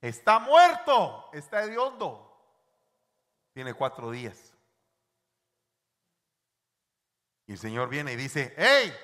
Está muerto, está hediondo. Tiene cuatro días. Y el Señor viene y dice, hey,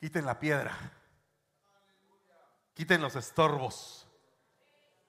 Quiten la piedra. Quiten los estorbos.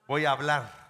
Voy a hablar.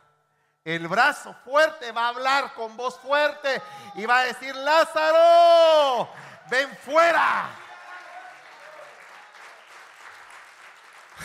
El brazo fuerte va a hablar con voz fuerte y va a decir, Lázaro, ven fuera.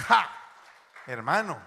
Ja, hermano.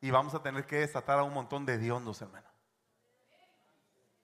Y vamos a tener que desatar a un montón de diondos, hermano.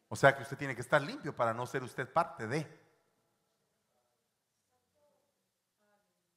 O sea que usted tiene que estar limpio para no ser usted parte de.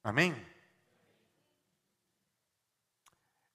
Amén.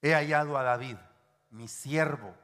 He hallado a David, mi siervo.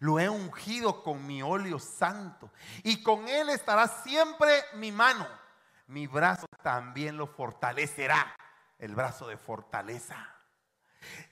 Lo he ungido con mi óleo santo. Y con él estará siempre mi mano. Mi brazo también lo fortalecerá. El brazo de fortaleza.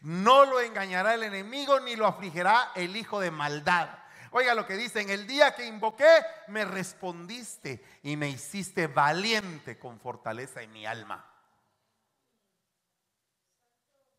No lo engañará el enemigo ni lo afligirá el hijo de maldad. Oiga lo que dice, en el día que invoqué, me respondiste y me hiciste valiente con fortaleza en mi alma.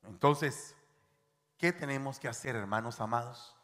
Entonces, ¿qué tenemos que hacer, hermanos amados?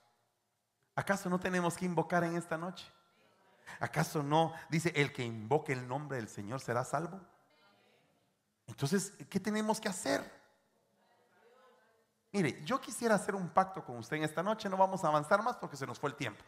¿Acaso no tenemos que invocar en esta noche? ¿Acaso no dice el que invoque el nombre del Señor será salvo? Entonces, ¿qué tenemos que hacer? Mire, yo quisiera hacer un pacto con usted en esta noche, no vamos a avanzar más porque se nos fue el tiempo.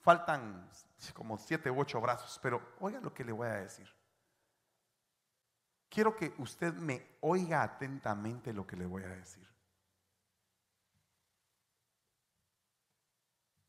Faltan como siete u ocho brazos, pero oiga lo que le voy a decir. Quiero que usted me oiga atentamente lo que le voy a decir.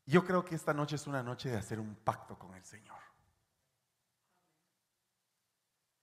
Yo creo que esta noche es una noche de hacer un pacto con el Señor.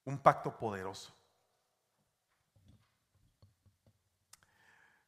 Un pacto poderoso.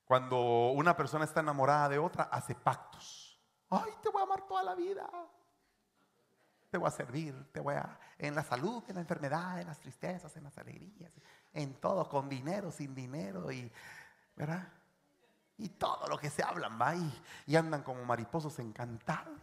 Cuando una persona está enamorada de otra, hace pactos. Ay, te voy a amar toda la vida te voy a servir, te voy a, en la salud, en la enfermedad, en las tristezas, en las alegrías, en todo, con dinero, sin dinero, y, ¿verdad? Y todo lo que se hablan, va, y, y andan como mariposos encantados.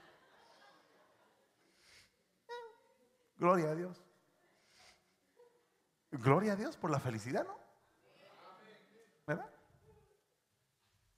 Gloria a Dios. Gloria a Dios por la felicidad, ¿no? ¿Verdad?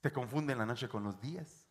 Te confunden la noche con los días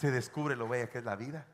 se descubre lo bella que es la vida.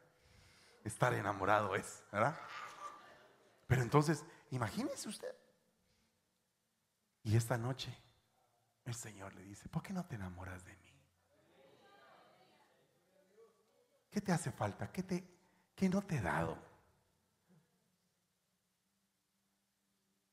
Estar enamorado es, ¿verdad? Pero entonces, imagínese usted. Y esta noche el Señor le dice, ¿por qué no te enamoras de mí? ¿Qué te hace falta? ¿Qué, te, qué no te he dado?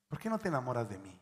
¿Por qué no te enamoras de mí?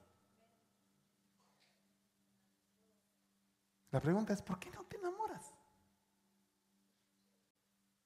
La pregunta es, ¿por qué no te enamoras?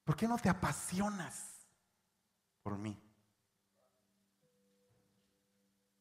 ¿Por qué no te apasionas por mí?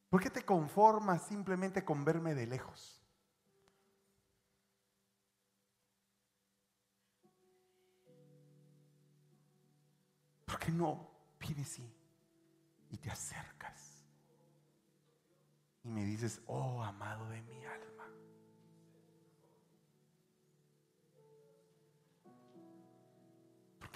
¿Por qué te conformas simplemente con verme de lejos? ¿Por qué no vienes y, y te acercas? Y me dices, oh amado de mi alma.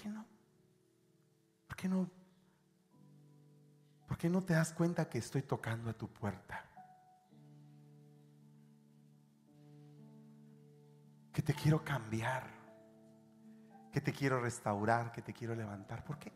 Qué no? ¿Por qué no? ¿Por qué no te das cuenta que estoy tocando a tu puerta? te quiero cambiar, que te quiero restaurar, que te quiero levantar. ¿Por qué?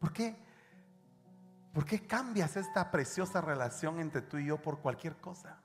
¿Por qué? ¿Por qué cambias esta preciosa relación entre tú y yo por cualquier cosa?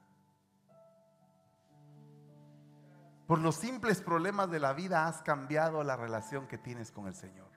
Por los simples problemas de la vida has cambiado la relación que tienes con el Señor.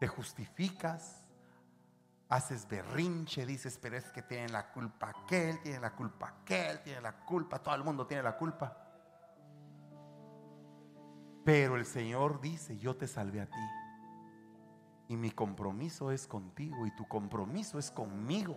Te justificas, haces berrinche, dices, pero es que tiene la culpa aquel, tiene la culpa aquel, tiene la culpa, todo el mundo tiene la culpa. Pero el Señor dice, yo te salvé a ti. Y mi compromiso es contigo y tu compromiso es conmigo.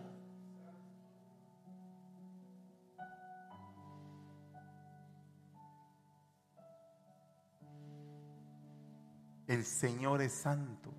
El Señor es santo.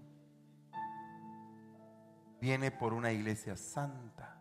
Viene por una iglesia santa.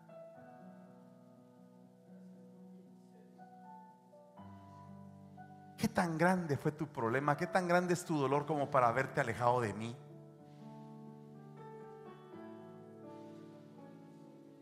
¿Qué tan grande fue tu problema? ¿Qué tan grande es tu dolor como para haberte alejado de mí?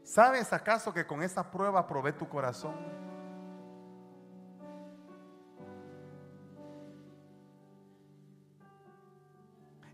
¿Sabes acaso que con esa prueba probé tu corazón?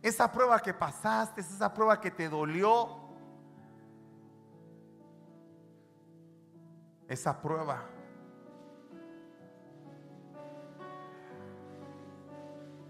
Esa prueba que pasaste, esa prueba que te dolió, esa prueba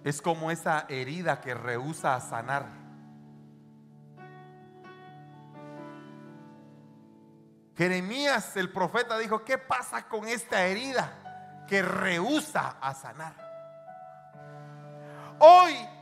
es como esa herida que rehúsa a sanar. Jeremías, el profeta, dijo, ¿qué pasa con esta herida que rehúsa a sanar? Hoy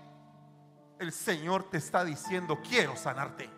el Señor te está diciendo, quiero sanarte.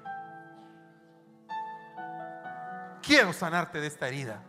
Quiero sanarte de esta herida.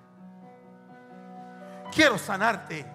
Quiero sanarte.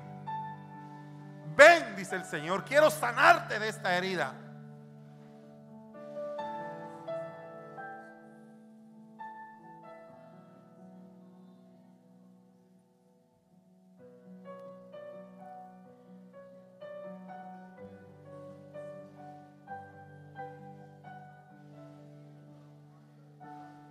Ven, dice el Señor, quiero sanarte de esta herida.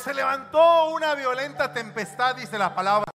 Se levantó una violenta tempestad, dice la palabra.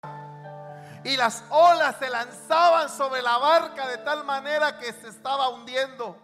Y las olas se lanzaban sobre la barca de tal manera que se estaba hundiendo.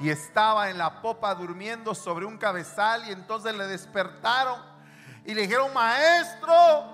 Y estaba en la popa durmiendo sobre un cabezal y entonces le despertaron y le dijeron, maestro,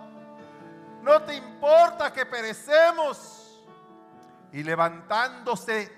no te importa que perecemos. Y levantándose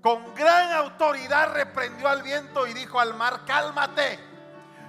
con gran autoridad reprendió al viento y dijo al mar, cálmate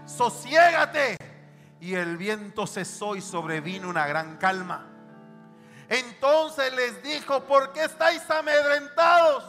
sosiégate. Y el viento cesó y sobrevino una gran calma. Entonces les dijo, ¿por qué estáis amedrentados?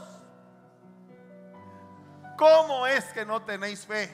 ¿Cómo es que no tenéis fe?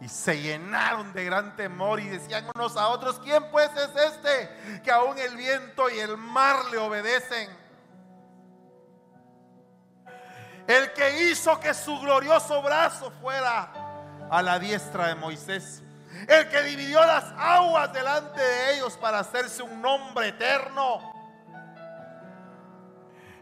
Y se llenaron de gran temor y decían unos a otros, ¿quién pues es este que aún el viento y el mar le obedecen? El que hizo que su glorioso brazo fuera a la diestra de Moisés. El que dividió las aguas delante de ellos para hacerse un nombre eterno.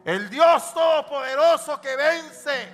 El Dios todopoderoso que vence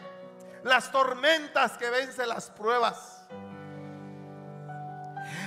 las tormentas, que vence las pruebas.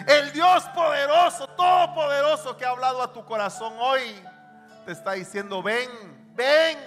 El Dios poderoso, todopoderoso que ha hablado a tu corazón hoy, te está diciendo, ven, ven,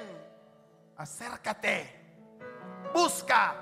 acércate, busca,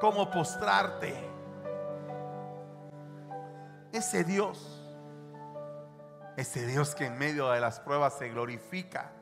cómo postrarte. Ese Dios, ese Dios que en medio de las pruebas se glorifica.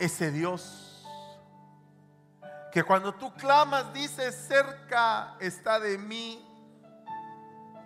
Ese Dios que cuando tú clamas dice, cerca está de mí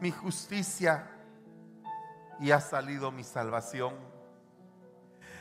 mi justicia y ha salido mi salvación.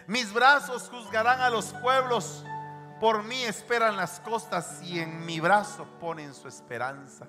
Mis brazos juzgarán a los pueblos por mí esperan las costas y en mi brazo ponen su esperanza.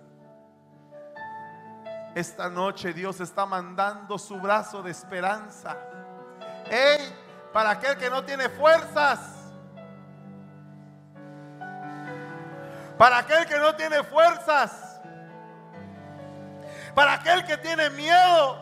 Esta noche Dios está mandando su brazo de esperanza. Hey, para aquel que no tiene fuerzas. Para aquel que no tiene fuerzas. Para aquel que tiene miedo.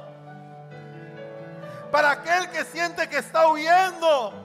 Para aquel que siente que está huyendo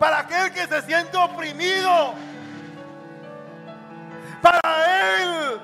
para aquel que se siente oprimido. Para él,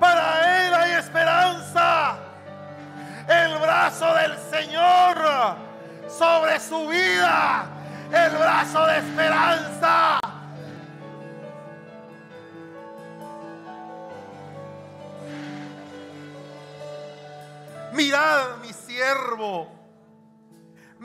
para él hay esperanza. El brazo del Señor sobre su vida, el brazo de esperanza. Mirad mi siervo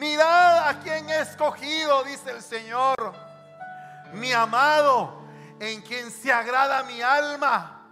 Mirad a quien he escogido, dice el Señor. Mi amado, en quien se agrada mi alma.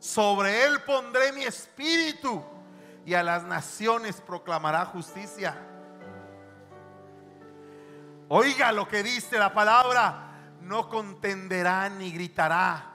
Sobre él pondré mi espíritu y a las naciones proclamará justicia. Oiga lo que dice la palabra. No contenderá ni gritará,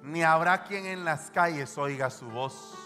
ni habrá quien en las calles oiga su voz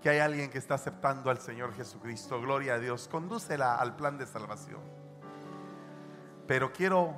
que hay alguien que está aceptando al Señor Jesucristo. Gloria a Dios. Condúcela al plan de salvación. Pero quiero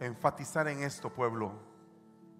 enfatizar en esto, pueblo.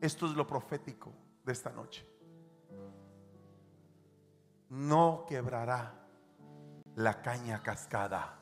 Esto es lo profético de esta noche. No quebrará la caña cascada.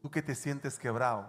Tú que te sientes quebrado,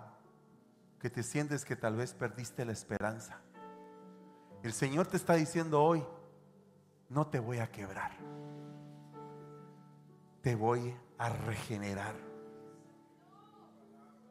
que te sientes que tal vez perdiste la esperanza. El Señor te está diciendo hoy, no te voy a quebrar. Te voy a regenerar.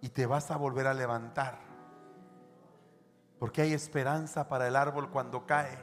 Y te vas a volver a levantar. Porque hay esperanza para el árbol cuando cae.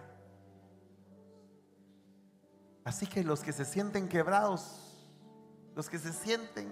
Así que los que se sienten quebrados, los que se sienten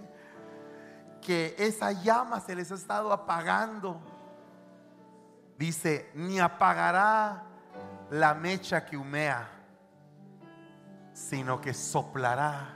que esa llama se les ha estado apagando, dice, ni apagará la mecha que humea sino que soplará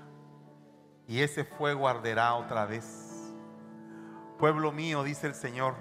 y ese fuego arderá otra vez. Pueblo mío, dice el Señor,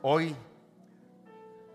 hoy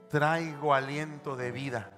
traigo aliento de vida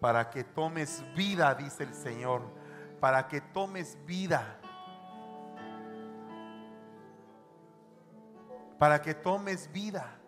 para que tomes vida, dice el Señor, para que tomes vida. Para que tomes vida.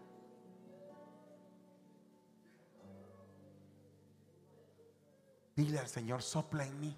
Dile al Señor, sopla en mí.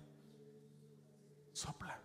Sopla.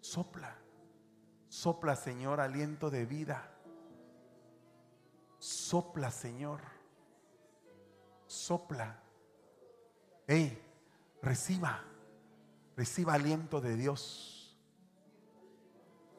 Sopla. Sopla, Señor, aliento de vida. Sopla, Señor. Sopla. Hey, reciba. Reciba aliento de Dios.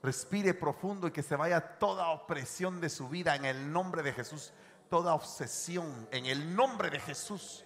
Respire profundo y que se vaya toda opresión de su vida en el nombre de Jesús. Toda obsesión en el nombre de Jesús.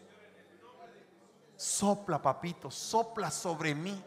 Sopla, papito, sopla sobre mí.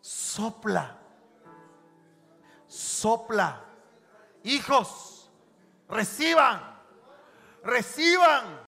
Sopla. Sopla. Hijos, reciban. Reciban.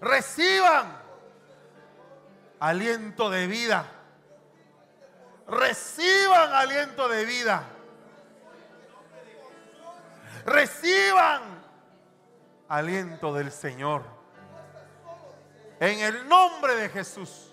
Reciban aliento de vida. Reciban aliento de vida. Reciban aliento del Señor. En el nombre de Jesús.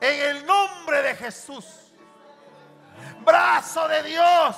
En el nombre de Jesús. Brazo de Dios.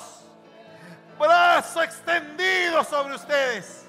Brazo extendido sobre ustedes.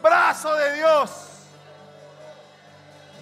Brazo de Dios.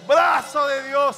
Brazo de Dios.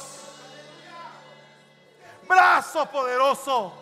Brazo poderoso.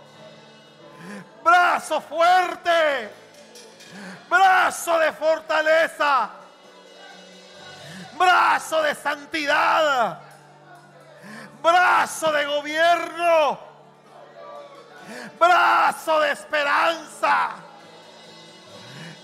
Brazo fuerte. Brazo de fortaleza brazo de santidad, brazo de gobierno, brazo de esperanza,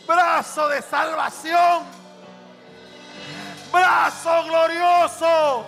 brazo de salvación, brazo glorioso.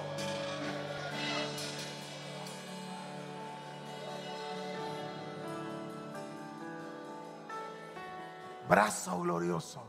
Brazo glorioso.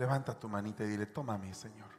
Levanta tu manita y dile, tómame, Señor.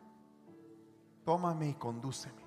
Tómame y condúceme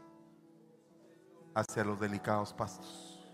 hacia los delicados pastos.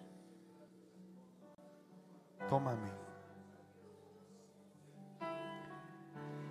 Tómame.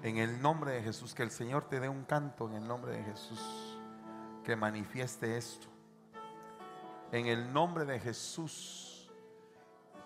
En el nombre de Jesús, que el Señor te dé un canto en el nombre de Jesús, que manifieste esto. En el nombre de Jesús,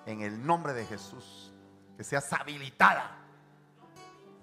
en el nombre de Jesús, que seas habilitada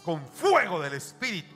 con fuego del Espíritu.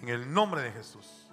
En el nombre de Jesús.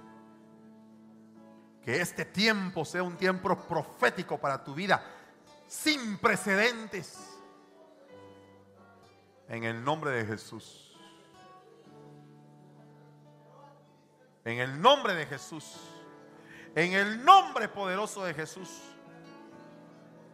Que este tiempo sea un tiempo profético para tu vida, sin precedentes. En el nombre de Jesús. En el nombre de Jesús. En el nombre poderoso de Jesús.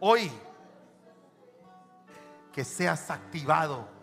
Hoy que seas activado.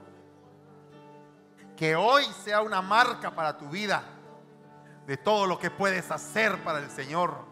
Que hoy sea una marca para tu vida de todo lo que puedes hacer para el Señor.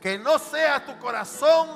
Que no sea tu corazón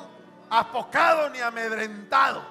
apocado ni amedrentado,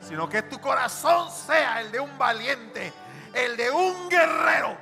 sino que tu corazón sea el de un valiente, el de un guerrero.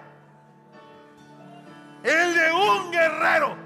El de un guerrero.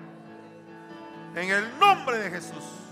En el nombre de Jesús.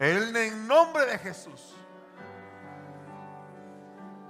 En el nombre de Jesús.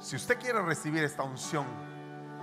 Si usted quiere recibir esta unción,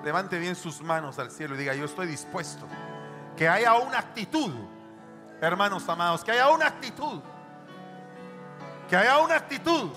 levante bien sus manos al cielo y diga, yo estoy dispuesto. Que haya una actitud, hermanos amados, que haya una actitud. Que haya una actitud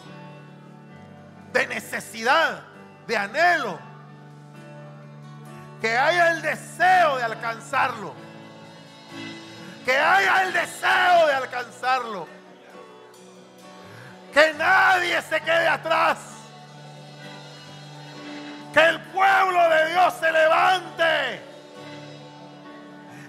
de necesidad, de anhelo. Que haya el deseo de alcanzarlo. Que haya el deseo de alcanzarlo. Que nadie se quede atrás. Que el pueblo de Dios se levante.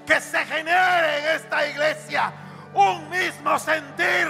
Que se genere en esta iglesia un mismo sentir.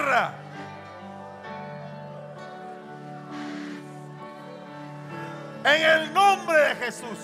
En el nombre de Jesús.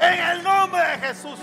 En el nombre de Jesús.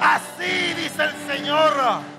Así dice el Señor.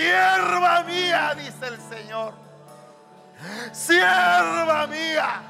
Sierva mía, dice el Señor. Sierva mía.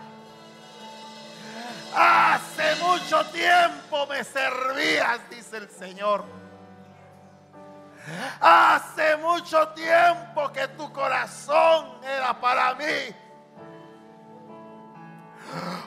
Hace mucho tiempo me servías, dice el Señor. Hace mucho tiempo que tu corazón era para mí.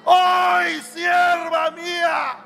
Hoy, sierva mía,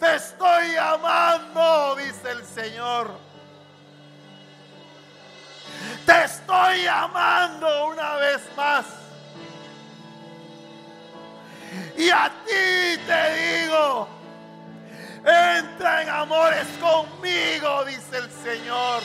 te estoy amando, dice el Señor. Te estoy amando una vez más. Y a ti te digo, entra en amores conmigo, dice el Señor.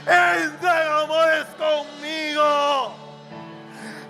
Entra en amores conmigo.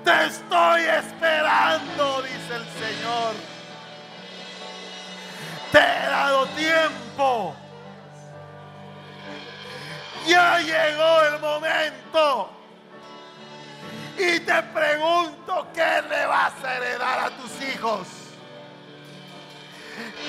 Te estoy esperando, dice el Señor. Te he dado tiempo. Ya llegó el momento. Y te pregunto, ¿qué le vas a heredar a tus hijos?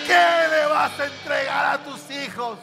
¿Qué le vas a entregar a tus hijos?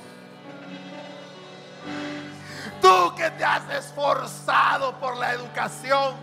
Tú que te has esforzado por la educación,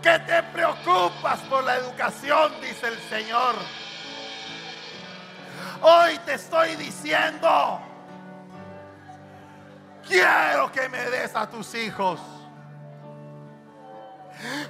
que te preocupas por la educación, dice el Señor. Hoy te estoy diciendo, quiero que me des a tus hijos.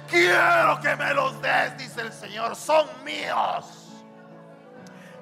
Quiero que me los des, dice el Señor. Son míos.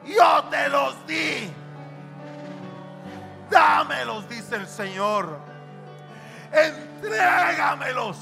Yo te los di. Dámelos, dice el Señor. Entrégamelos.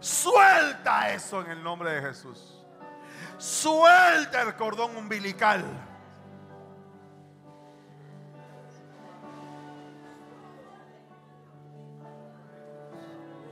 Suelta eso en el nombre de Jesús. Suelta el cordón umbilical.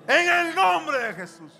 En el nombre de Jesús.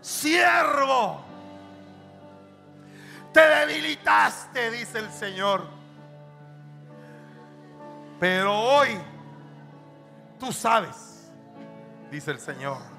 Siervo, te debilitaste, dice el Señor. Pero hoy tú sabes, dice el Señor.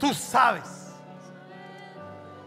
Tú sabes.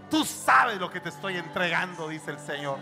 Tú sabes lo que te estoy entregando, dice el Señor.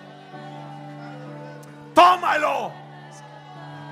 Tómalo.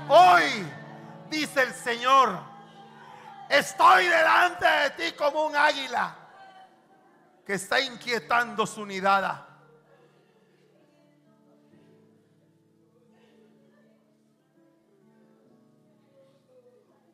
Hoy dice el Señor, estoy delante de ti como un águila que está inquietando su nidada.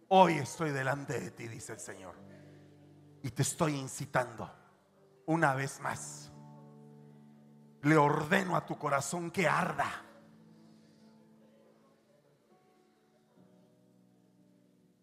Hoy estoy delante de ti, dice el Señor, y te estoy incitando una vez más. Le ordeno a tu corazón que arda.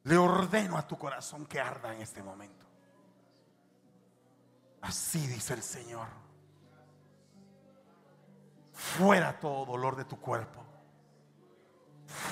Le ordeno a tu corazón que arda en este momento. Así dice el Señor. Fuera todo dolor de tu cuerpo.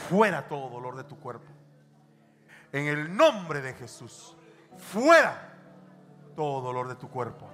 Fuera todo dolor de tu cuerpo. En el nombre de Jesús. Fuera todo dolor de tu cuerpo.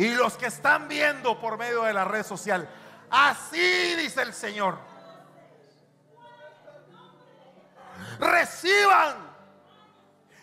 Y los que están viendo por medio de la red social, así dice el Señor. Reciban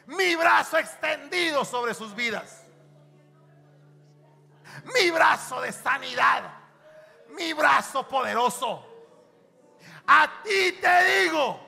mi brazo extendido sobre sus vidas. Mi brazo de sanidad. Mi brazo poderoso. A ti te digo,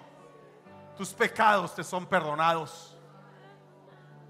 tus pecados te son perdonados.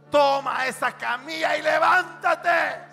Toma esa camilla y levántate.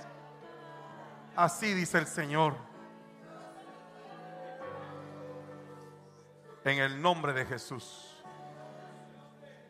Así dice el Señor. En el nombre de Jesús.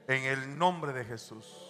En el nombre de Jesús.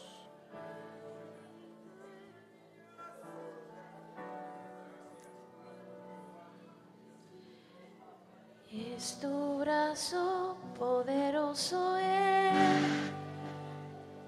Es tu brazo poderoso Él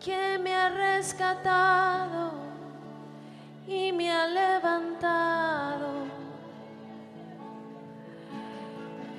que me ha rescatado y me ha levantado.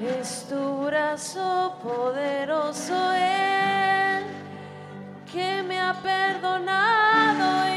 Es tu brazo poderoso Él que me ha perdonado